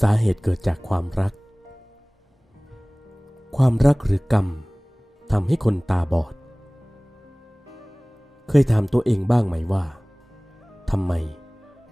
สาเหตุเกิดจากความรัก ความรักหรือกรรมทำให้คนตาบอด เคยถามตัวเองบ้างไหมว่าทำไม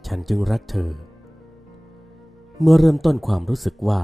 ฉันจึงรักเธอ เมื่อเริ่มต้นความรู้สึกว่า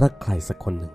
รักใครสักคนหนึ่ง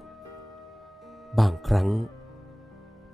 บางครั้ง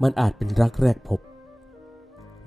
มันอาจเป็นรักแรกพบ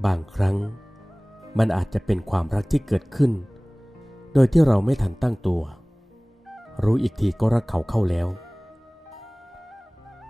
บางครั้ง มันอาจจะเป็นความรักที่เกิดขึ้น โดยที่เราไม่ทันตั้งตัว รู้อีกทีก็รักเขาเข้าแล้ว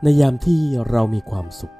ในยามที่เรามีความสุข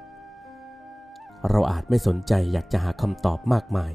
เราอาจไม่สนใจอยากจะหาคำตอบมากมาย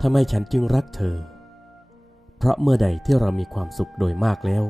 ทำไมฉันจึงรักเธอ เพราะเมื่อใดที่เรามีความสุขโดยมากแล้ว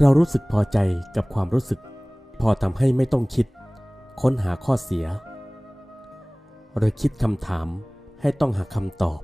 เรารู้สึกพอใจกับความรู้สึก พอทำให้ไม่ต้องคิด ค้นหาข้อเสีย หรือคิดคำถามให้ต้องหาคำตอบ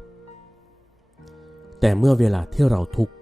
แต่เมื่อเวลาที่เราทุกข์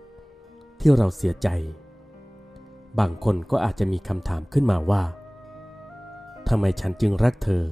ที่เราเสียใจ บางคนก็อาจจะมีคำถามขึ้นมาว่าทำไมฉันจึงรักเธอ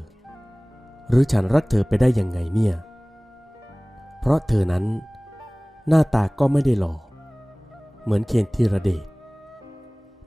หรือฉันรักเธอไปได้ยังไงเนี่ย เพราะเธอนั้น หน้าตาก็ไม่ได้หล่อเหมือนเคนธีรเดช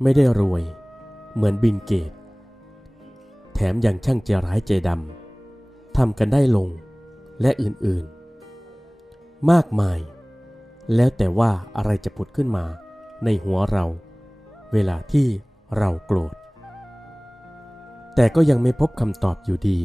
ไม่ได้รวย เหมือนบินเกต แถมยังช่างใจร้ายใจดำทำกันได้ลงและอื่นๆ มากมาย แล้วแต่ว่าอะไรจะผุดขึ้นมาในหัวเรา เวลาที่เราโกรธ แต่ก็ยังไม่พบคำตอบอยู่ดี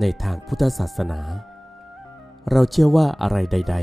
ในทางพุทธศาสนา เราเชื่อว่าอะไรใด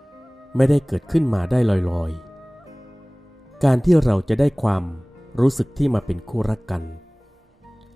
ๆ ไม่ได้เกิดขึ้นมาได้ลอยๆ การที่เราจะได้ความรู้สึกที่มาเป็นคู่รักกัน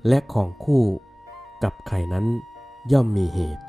และของคู่กับใครนั้นย่อมมีเหตุ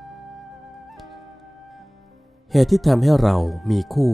เหตุที่ทำให้เรามีคู่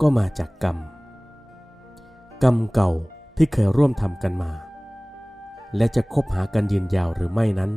ก็มาจากกรรม กรรมเก่าที่เคยร่วมทำกันมา และจะคบหากันยืนยาวหรือไม่นั้น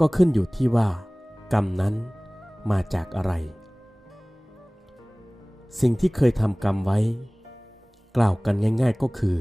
ก็ขึ้นอยู่ที่ว่า กรรมนั้นมาจากอะไร สิ่งที่เคยทำกรรมไว้ กล่าวกันง่าย ๆก็คือ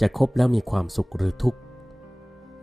จะคบแล้วมีความสุขหรือทุกข์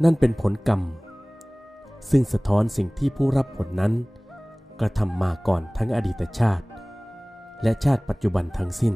นั่นเป็นผลกรรม ซึ่งสะท้อนสิ่งที่ผู้รับผลนั้น กระทำมาก่อนทั้งอดีตชาติ และชาติปัจจุบันทั้งสิ้น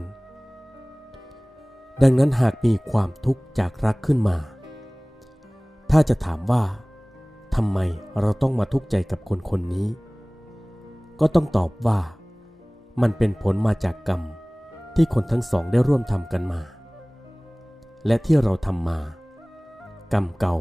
ดังนั้นหากมีความทุกข์จากรักขึ้นมา ถ้าจะถามว่าทำไมเราต้องมาทุกข์ใจกับคนคนนี้ ก็ต้องตอบว่า มันเป็นผลมาจากกรรมที่คนทั้งสองได้ร่วมทำกันมา และที่เราทำมา กรรมเก่า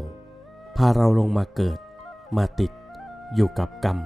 พาเราลงมาเกิด มาติดอยู่กับกรรม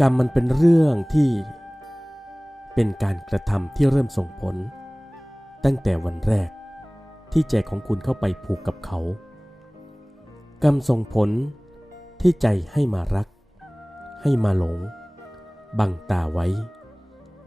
กรรมมันเป็นเรื่องที่เป็นการกระทำที่เริ่มส่งผล ตั้งแต่วันแรกที่ใจของคุณเข้าไปผูกกับเขา กรรมส่งผลที่ใจให้มารัก ให้มาหลง บังตาไว้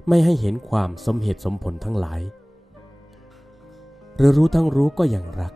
ไม่ให้เห็นความสมเหตุสมผลทั้งหลาย หรือรู้ทั้งรู้ก็ยังรัก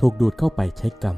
ถูกดูดเข้าไปใช้กรรม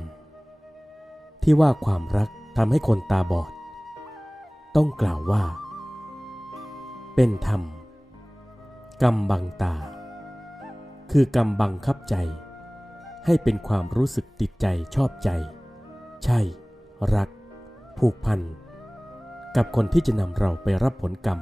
ที่ว่าความรักทำให้คนตาบอด ต้องกล่าวว่า เป็นธรรม กรรมบังตา คือกรรมบังคับใจ ให้เป็นความรู้สึกติดใจชอบใจ ใช่ รัก ผูกพัน กับคนที่จะนำเราไปรับผลกรรม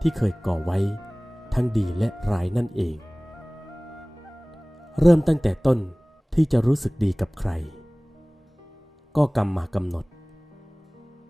ที่เคยก่อไว้ ทั้งดีและร้ายนั่นเอง เริ่มตั้งแต่ต้นที่จะรู้สึกดีกับใคร ก็กรรมมากำหนด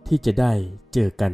ที่จะได้เจอกัน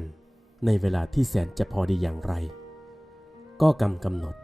ในเวลาที่แสนจะพอดีอย่างไร ก็กรรมกำหนด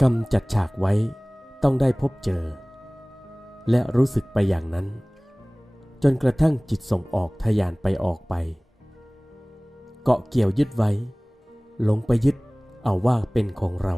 กรรมจัดฉากไว้ต้องได้พบเจอ และรู้สึกไปอย่างนั้น จนกระทั่งจิตส่งออกทยานไปออกไป เกาะเกี่ยวยึดไว้ หลงไปยึดเอาว่าเป็นของเรา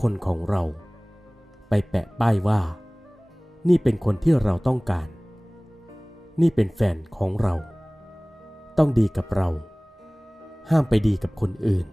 คนของเรา ไปแปะป้ายว่า นี่เป็นคนที่เราต้องการ นี่เป็นแฟนของเรา ต้องดีกับเรา ห้ามไปดีกับคนอื่น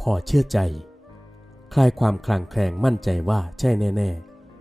พอเชื่อใจ คลายความคลางแคลงมั่นใจว่าใช่แน่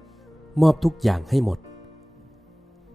ๆ มอบทุกอย่างให้หมด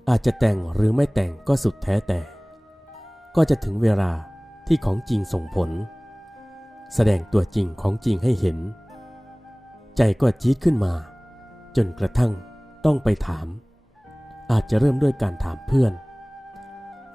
อาจจะแต่งหรือไม่แต่งก็สุดแท้แต่ ก็จะถึงเวลาที่ของจริงส่งผล แสดงตัวจริงของจริงให้เห็น ใจก็จี๊ดขึ้นมา จนกระทั่งต้องไปถาม อาจจะเริ่มด้วยการถามเพื่อน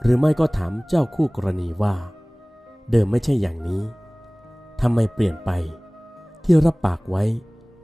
หรือไม่ก็ถามเจ้าคู่กรณีว่า เดิมไม่ใช่อย่างนี้ทำไมเปลี่ยนไป ที่รับปากไว้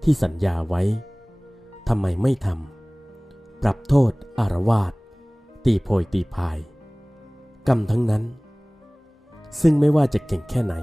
ที่สัญญาไว้ทำไมไม่ทำปรับโทษอารวาสตีโพยตีพาย กรรมทั้งนั้น ซึ่งไม่ว่าจะเก่งแค่ไหน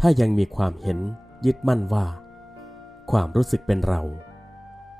ถ้ายังมีความเห็นยึดมั่นว่า ความรู้สึกเป็นเรา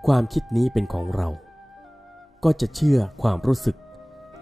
ความคิดนี้เป็นของเรา ก็จะเชื่อความรู้สึก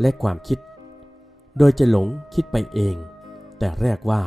และความคิด โดยจะหลงคิดไปเอง แต่แรกว่า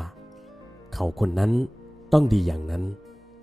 เขาคนนั้นต้องดีอย่างนั้น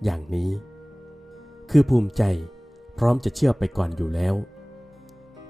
อย่างนี้ คือภูมิใจพร้อมจะเชื่อไปก่อนอยู่แล้ว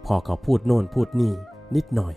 พอเขาพูดโน่นพูดนี่นิดหน่อย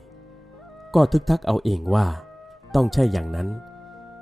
ก็ทึกทักเอาเองว่า ต้องใช่อย่างนั้น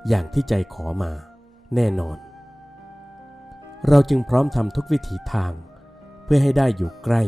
อย่างที่ใจขอมา แน่นอน เราจึงพร้อมทำทุกวิถีทาง เพื่อให้ได้อยู่ใกล้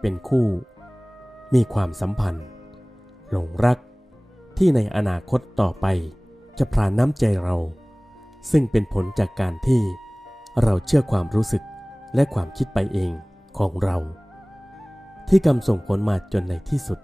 เป็นคู่ มีความสัมพันธ์ หลงรัก ที่ในอนาคตต่อไป จะพรานน้ำใจเรา ซึ่งเป็นผลจากการที่เราเชื่อความรู้สึกและความคิดไปเองของเรา ที่กำส่งผลมาจนในที่สุด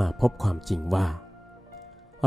มาพบความจริงว่า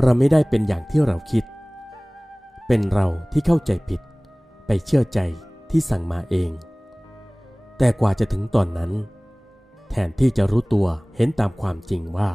เราไม่ได้เป็นอย่างที่เราคิด เป็นเราที่เข้าใจผิด ไปเชื่อใจที่สั่งมาเอง แต่กว่าจะถึงตอนนั้น แทนที่จะรู้ตัวเห็นตามความจริงว่า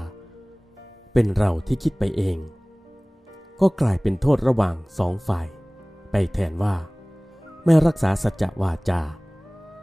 เป็นเราที่คิดไปเอง ก็กลายเป็นโทษระหว่างสองฝ่าย ไปแทนว่า ไม่รักษาสัจจวาจา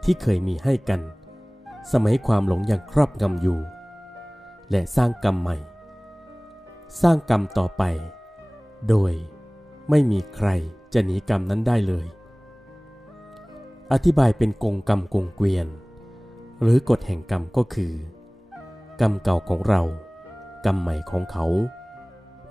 ที่เคยมีให้กัน สมัยความหลงยังครอบงำอยู่ และสร้างกรรมใหม่ สร้างกรรมต่อไป โดยไม่มีใครจะหนีกรรมนั้นได้เลย อธิบายเป็นกงกรรมกงเกวียน หรือกฎแห่งกรรมก็คือ กรรมเก่าของเรา กรรมใหม่ของเขา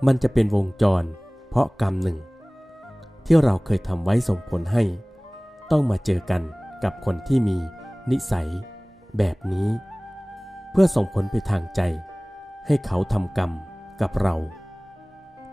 มันจะเป็นวงจร เพราะกรรมหนึ่ง ที่เราเคยทำไว้ส่งผลให้ ต้องมาเจอกันกับคนที่มีนิสัย แบบนี้ เพื่อส่งผลไปทางใจ ให้เขาทำกรรมกับเรา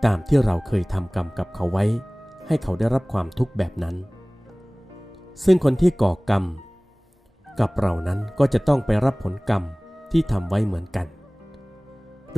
ตามที่เราเคยทำกรรมกับเขาไว้ ให้เขาได้รับความทุกข์แบบนั้น ซึ่งคนที่ก่อกรรม กับเรานั้นก็จะต้องไปรับผลกรรมที่ทำไว้เหมือนกัน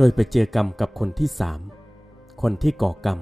โดยไปเจอกรรมกับคนที่สามคนที่ก่อกรรม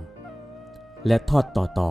และทอดต่อต่อ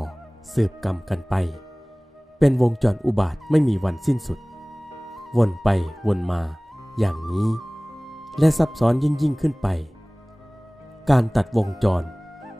สืบกรรมกันไป เป็นวงจรอุบาทไม่มีวันสิ้นสุด วนไปวนมาอย่างนี้ และซับซ้อนยิ่งยิ่งขึ้นไป การตัดวงจร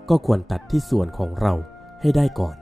ก็ควรตัดที่ส่วนของเราให้ได้ก่อน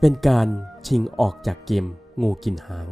เป็นการชิงออกจากเกมงูกินหาง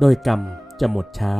โดยกรรมจะหมดช้า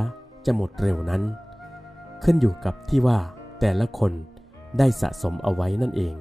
จะหมดเร็วนั้น ขึ้นอยู่กับที่ว่าแต่ละคนได้สะสมเอาไว้นั่นเอง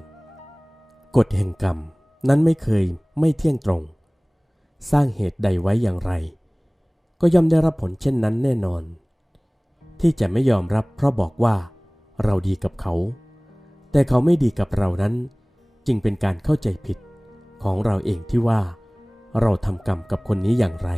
กฎแห่งกรรมนั้นไม่เคยไม่เที่ยงตรง สร้างเหตุใดไว้อย่างไร ก็ย่อมได้รับผลเช่นนั้นแน่นอน ที่จะไม่ยอมรับเพราะบอกว่าเราดีกับเขา แต่เขาไม่ดีกับเรานั้น จึงเป็นการเข้าใจผิดของเราเองที่ว่า เราทำกรรมกับคนนี้อย่างไร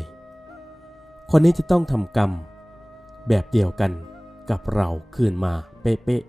คนนี้จะต้องทำกรรม แบบเดียวกัน กับเราคืนมาเป๊ะ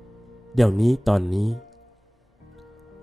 ๆเดี๋ยวนี้ตอนนี้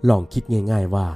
ลองคิดง่าย ๆว่า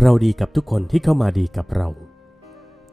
เราดีกับทุกคนที่เข้ามาดีกับเรา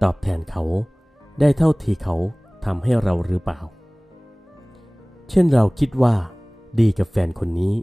ตอบแทนเขาได้เท่าที่เขาทำให้เราหรือเปล่า เช่นเราคิดว่า ดีกับแฟนคนนี้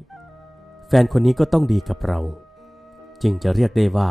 แฟนคนนี้ก็ต้องดีกับเรา จึงจะเรียกได้ว่า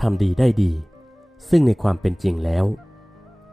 ทำดีได้ดี ซึ่งในความเป็นจริงแล้ว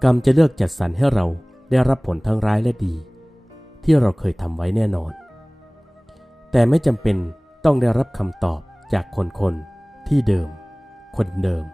กรรมจะเลือกจัดสรรให้เราได้รับผลทั้งร้ายและดี ที่เราเคยทำไว้แน่นอน แต่ไม่จำเป็นต้องได้รับคำตอบจากคนคนที่เดิม คนเดิม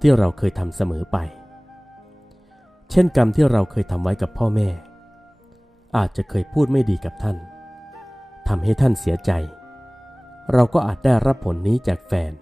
ที่เราเคยทำเสมอไป เช่นกรรมที่เราเคยทำไว้กับพ่อแม่ อาจจะเคยพูดไม่ดีกับท่านทำให้ท่านเสียใจ เราก็อาจได้รับผลนี้จากแฟน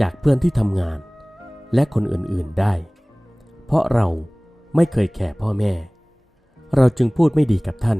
จากเพื่อนที่ทำงาน และคนอื่นๆได้ เพราะเราไม่เคยแคร์พ่อแม่ เราจึงพูดไม่ดีกับท่าน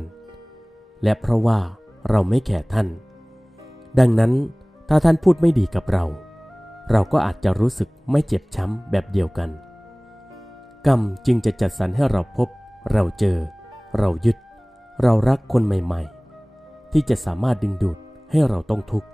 และเพราะว่าเราไม่แคร์ท่าน ดังนั้นถ้าท่านพูดไม่ดีกับเรา เราก็อาจจะรู้สึกไม่เจ็บช้ำแบบเดียวกัน กรรมจึงจะจัดสรรให้เราพบ เราเจอ เรายึด เรารักคนใหม่ ๆ ที่จะสามารถดึงดูดให้เราต้องทุกข์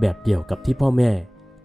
แบบเดียวกับที่พ่อแม่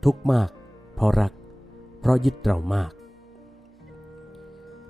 ทุกข์มาก เพราะรัก เพราะยึดเรามาก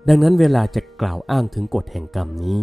ดังนั้นเวลาจะกล่าวอ้างถึงกฎแห่งกรรมนี้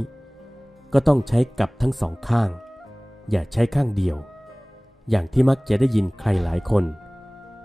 ก็ต้องใช้กับทั้งสองข้าง อย่าใช้ข้างเดียว อย่างที่มักจะได้ยินใครหลายคน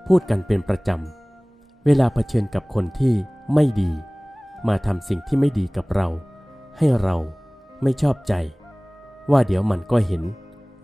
พูดกันเป็นประจำ เวลาเผชิญกับคนที่ไม่ดี มาทำสิ่งที่ไม่ดีกับเรา ให้เราไม่ชอบใจ ว่าเดี๋ยวมันก็เห็น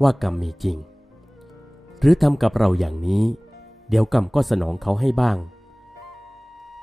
ว่ากรรมมีจริง หรือทำกับเราอย่างนี้ เดี๋ยวกรรมก็สนองเขาให้บ้าง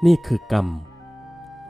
นี่คือกรรม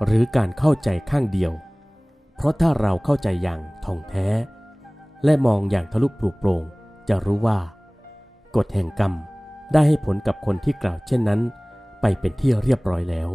หรือการเข้าใจข้างเดียว เพราะถ้าเราเข้าใจอย่างท่องแท้ และมองอย่างทะลุปลุกโปร่งจะรู้ว่า กฎแห่งกรรมได้ให้ผลกับคนที่กล่าวเช่นนั้น ไปเป็นที่เรียบร้อยแล้ว